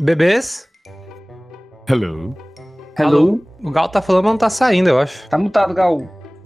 Bebês? Hello. Hello. O Gal tá falando, mas não tá saindo, eu acho. Tá mutado, Gal.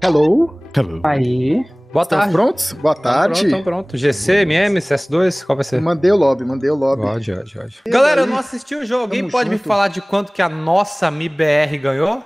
Hello. Hello. Aí. Boa Estamos tarde. prontos? Boa tarde. Então pronto, GC, MM, CS2, qual vai ser? Mandei o lobby, mandei o lobby. Ódio, ódio, ódio. Galera, eu aí? não assisti o jogo. Alguém Tamo pode me junto. falar de quanto que a nossa MIBR ganhou?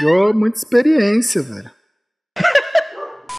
Ganhou muita experiência, velho.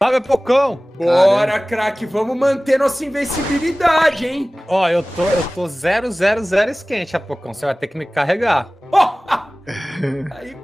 Sabe, Pocão? Bora, craque, vamos manter nossa invencibilidade, hein? Ó, eu tô, eu tô 000 esquente, a Pocão. Você vai ter que me carregar. Aí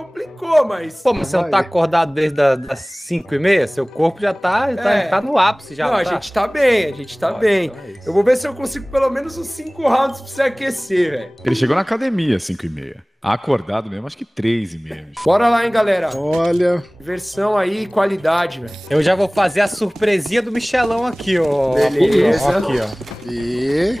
complicou, mas. Pô, mas você não tá acordado desde a- das 5 e meia? Seu corpo já tá, já tá, É. tá no ápice já. não, a tá? gente tá bem, a gente tá bem. então é. Eu vou ver se eu consigo pelo menos uns 5 rounds pra você aquecer, velho. Ele chegou na academia às 5 e meia. Acordado mesmo, acho que 3 e meia. Bora lá, hein, galera. Olha, Versão aí, qualidade, velho. Eu já vou fazer a surpresinha do Michelão aqui, ó. Beleza. Ó, Aqui, ó. e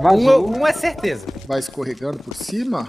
Um, um é certeza. vai escorregando por cima.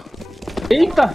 Eita!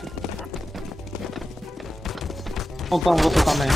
Então você também.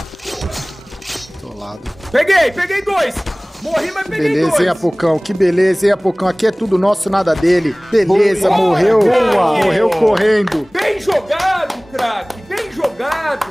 Atolado. Peguei, peguei dois. Morri, mas peguei Beleza, dois. hein, Apocão? Que beleza, hein, Apocão? Aqui é tudo nosso, nada dele. Beleza, Boa, morreu. boa. Morreu correndo. Bem jogado, craque, bem jogado.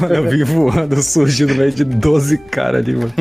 Mano, eu vim voando, surgindo no meio de 12 caras ali, mano.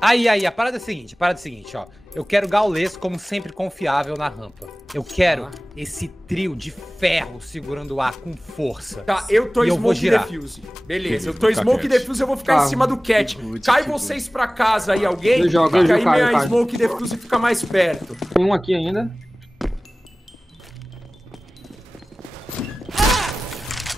Aí, aí, a parada é a seguinte, a parada é a seguinte, ó. Eu quero Gaules como sempre confiável na rampa. Eu quero esse trio de ferro segurando o ar com força. Tá, eu tô E eu Smoke girar. Defuse. Beleza, eu tô tá, Smoke Cat. Defuse, eu vou ficar Tá. em cima do Cat. good, Cai que vocês pra casa aí, alguém. Eu jogo, eu jogo, aí Caio, minha Caio. Smoke Defuse fica mais perto. Tem um aqui ainda.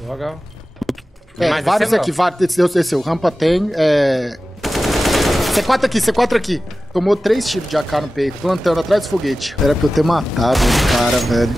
Boa, Gal. É, Mas vários esse é aqui, vários. Desceu, desceu. Rampa tem. É... C4 aqui, C4 aqui. Tomou três tiros de AK no peito, plantando atrás do foguete. Era pra eu ter matado o cara, velho.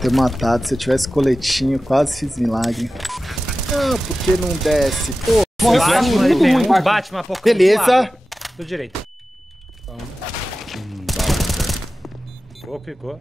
Ter matado. Se eu tivesse coletinho, quase fiz milagre. Ah, porque não desce? Pô, Bom, Batman, muito ruim, um Batman. Batman, Pocão. beleza. Do direito. Clicou, clicou.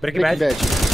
Break Break bad. bad.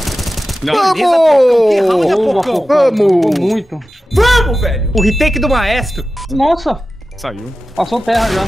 Não, Beleza, Pocão. Que round, Boa, Pocão. Pocão. Vamos! Muito. Vamos, velho. O retake do maestro. Nossa! saiu. Passou terra já.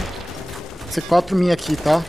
C4 minha aqui, tá?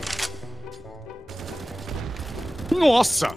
Nossa!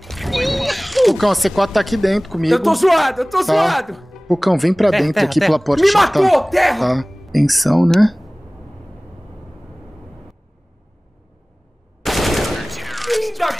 Pucão, a C4 tá aqui dentro comigo. Eu tô zoado, eu tô zoado. Pucão, vem pra Terra, dentro terra, aqui terra. pela Me portinha. matou, Tá? terra. tá. Atenção, né?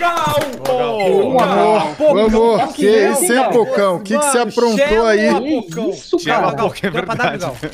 Linda, Gal. Vamos, vamos. Que é isso, hein, Pocão? O que, que você aprontou chama aí? isso, Chama cara? a Pocão, é Deu pra dar, verdade. Gal.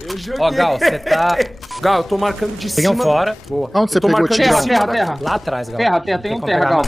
Eu joguei. Ó, Gal, você tá. Gal, eu tô marcando de Peguei um cima. fora. Boa. Aonde você Eu tô pegou o marcando de tiro? Terra, cima terra, terra. Lá atrás, Gal. Terra, terra, tem um terra, Gal.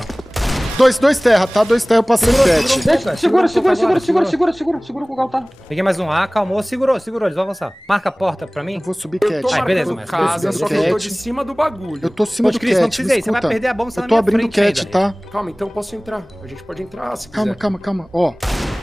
Dois, dois terra, tá? Dois terra, eu passei o cat. Deixa, segura, segura, segura, segura, segura, segura, segura com o Gal tá. Peguei mais um A, acalmou, segurou, segurou, eles vão avançar. Marca a porta pra mim. Eu vou subir cat. tô Ai, beleza, mas- casa, só que eu tô de cima do bagulho. Eu tô acima Pô, do cat, não precisa me você vai perder a bomba, você tá Eu na tô abrindo cat, ainda. tá? Calma, então eu posso entrar. A gente pode entrar se Calma, quiser. calma, calma. Ó,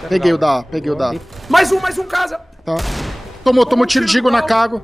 peguei o da, peguei o da. Mais um, mais um casa. Tá. Tomou, tomou tiro de na cago.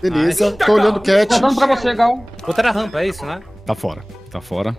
Beleza, tô olhando o cat. Tá dando pra você, Gal. Outra rampa, é isso, né? Tá fora. Tá fora.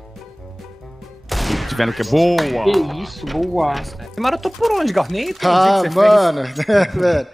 Tiveram que é boa. Que isso, boa. Você marotou por onde, Gal? Nem entendi Ah, o que você mano. velho. fez.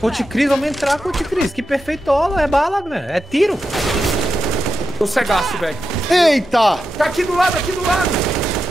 Coach Cris, vamos entrar, Coach Cris. Que perfeitola, é bala, né? É tiro. Tô cegaço, velho. Eita! Tá aqui do lado, aqui do lado.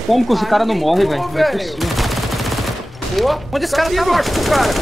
Como que esse cara não morre, velho? Não é velho. possível. Boa. Onde esse tá cara aqui tava? embaixo do cara.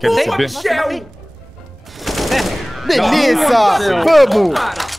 Quer Boa, saber? Michel. Beleza! Vamos!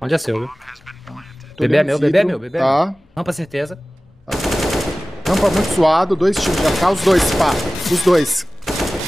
Onde é seu, viu? Bebê é meu, bebê é meu, bebê é meu. Tá. Rampa certeza. Rampa muito suado, dois tiros de AK, os dois, pá. Os dois.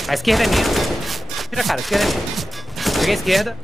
A esquerda é minha. Tira, cara, a esquerda é minha. Peguei a esquerda.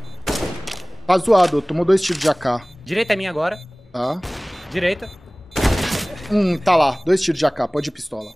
Tá zoado, tomou dois tiros de AK. Direita é minha agora. Tá. Direita. Hum, tá lá. Dois tiros de AK, pode ir pistola.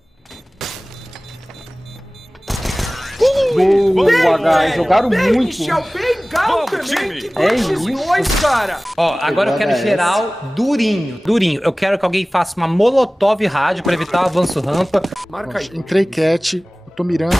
Boa, guys. Jogaram bem, muito. Michel, bem Gal também. time. Que É 2x2, cara. Ó, agora eu quero Jogada geral durinho. Durinho. Eu quero que alguém faça uma molotov rádio pra evitar o avanço rampa. Marca aí. Entrei cat, eu tô mirando.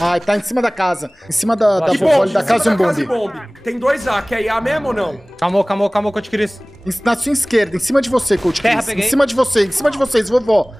Ai, tá em cima da casa. Em cima da, da Que vovó da casa um bombe. e. Tem dois A, quer A mesmo ou não? Calmou, calmou, calmou, Coach Cris. Na sua esquerda, em cima de você, Coach Chris. Em cima de você, em cima de vocês, vovó.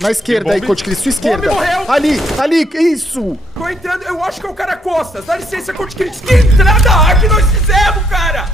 Na esquerda aí, Coach Cris, sua esquerda. Bombe morreu. Ali, ali, isso. Tô entrando, eu acho que é o cara costas. Dá licença, Coach Chris. Que entrada que nós fizemos, cara!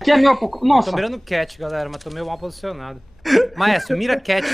Aqui é meu, pô. Nossa. Tô mirando cat, galera, mas tô meio mal posicionado. Maestro, mira cat.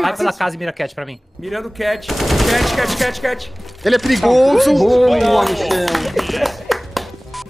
Vai pela casa e mira cat pra mim. Mirando cat. Cat, cat, cat, cat. Ele é perigoso. Boa, Michel.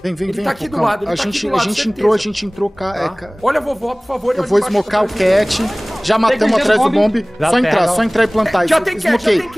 Vem, vem, Ele vem. tá aqui do Pocão. lado, ele a tá aqui gente, do lado, a gente certeza. entrou, a gente entrou cá. é, Tá? ca- Olha a vovó, por favor. Eu vou smocar o tá vendo? Já matamos atrás do bomb. bomb. Dá Só entrar, só entrar e plantar. Já tem.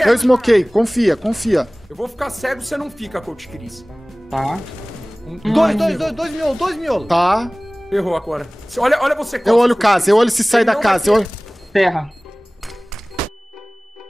Eu smokei. Confia, confia. Eu vou ficar cego, você não fica, Coach Chris. Tá. Dois, dois, dois, dois miolos, dois miolos. Tá. Errou agora. Olha, olha você, Eu olho casa, eu olho se sai da casa. Eu olho. Terra.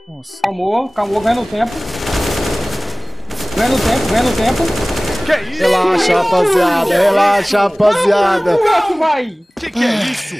Nossa. Calmou, calmou, ganhando tempo. Ganhando tempo, ganhando tempo. Relaxa, rapaziada. Relaxa, rapaziada. Gato vai! Que que é isso?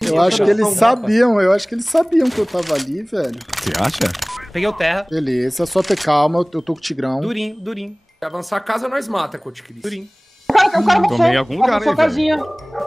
Eu acho que eles sabiam, eu acho que eles sabiam que eu tava ali, velho. Você acha? Peguei o terra. Beleza, só ter calma, eu tô com o Tigrão. Durinho, durinho, Se avançar a casa, nós mata, Coach Chris. durinho. O cara, o cara avançou. Tomei algum lugar avançou aí, velho. casinha.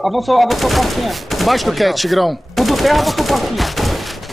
Avançou, avançou portinha. Embaixo do cat, Tigrão. O do terra avançou portinha.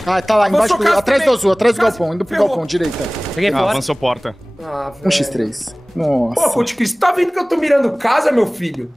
Ah, tá lá, embaixo do. Atrás do azul, atrás do galpão, indo pro ferrou. galpão, direita. Peguei Ah, avançou porta. Ah, velho. 1x3. Pô, Nossa. Coach Chris, tá vendo que eu tô mirando casa, meu filho?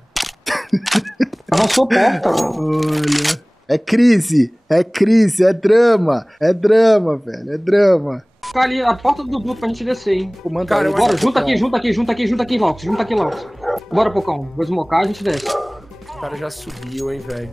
Avançou porta. Olha. É crise, é crise, é drama, é drama, velho, é drama. Ficar ali, a porta do Dudu pra gente descer, hein. Pô, manda Cara, aí, Bora, junta aqui, junta aqui, junta aqui, junta aqui, Lox. Junta aqui, Lox. Bora, Pocão. Vou desmocar, a gente desce. O cara já subiu, hein, velho.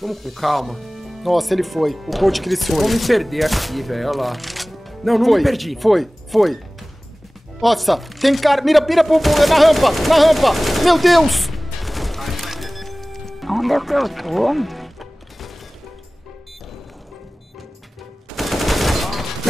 Vamos com calma. Nossa, ele foi. O coach Chris foi. me perder aqui, velho. Olha lá. Não, não Foi, me perdi. foi, foi. Nossa, tem cara. Mira, mira pro, pro- na rampa, na rampa. Meu Deus! Onde é que eu tô?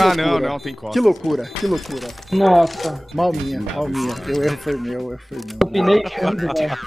Ah, não, não, tem costa. Que loucura, que loucura. Nossa, Mal minha, mal minha. O erro foi meu, o erro foi meu. eu pinei tudo, velho.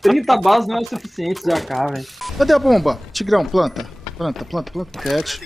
30 balas não é o suficiente de AK, velho. Cadê a bomba? Tigrão, planta. Planta, planta, planta. Cat.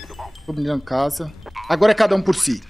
Tô mirando casa. Agora é cada um por si.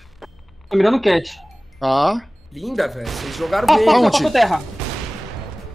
Tô mirando o cat. Tá. Linda, velho. Vocês jogaram Ah, bem. passou, Aonde? terra.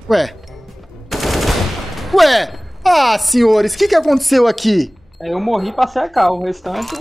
Ué. Ué. Ah, senhores, o que, que aconteceu aqui? É, eu morri pra secar, o restante...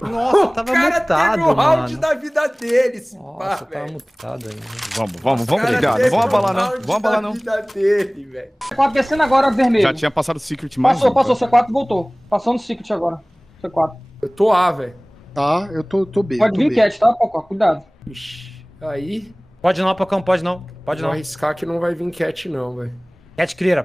Nossa, eu tava o cara mutado, teve o round mano. da vida dele, esse Nossa, pá, tava mutado aí. Vamos, vamos, vamos brigar. Não vamos o abalar, não. Vamos abalar, da não. vida dele, velho. C4 descendo agora, vermelho. Já tinha passado o Secret mais Passou, um, passou, tá? C4 voltou. Passou no Secret agora. C4. Eu tô A, velho. Tá, eu tô, tô B. Pode tô vir cat, tá, Pocó? Cuidado. Ixi, aí, Pode não, Pocão, pode não. Pode vou não. arriscar que não vai vir cat não, velho. Cat clear,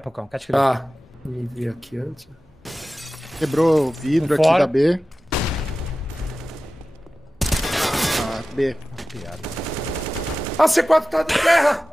Pocão, cat clear. Ah, me vi aqui antes. Quebrou o vidro aqui Fora. da B. Ah, B. Ah, C4 tá de terra!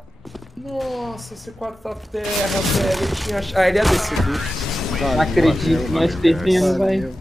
Nossa, C4 tá de terra, velho. Eu tinha... ach- Ah, ele ia descer. viu? Não acredito, nós perdemos, velho.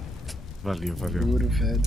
Valeu, Valeu, valeu. duro, velho.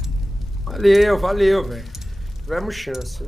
Valeu, valeu, velho. Tivemos chance.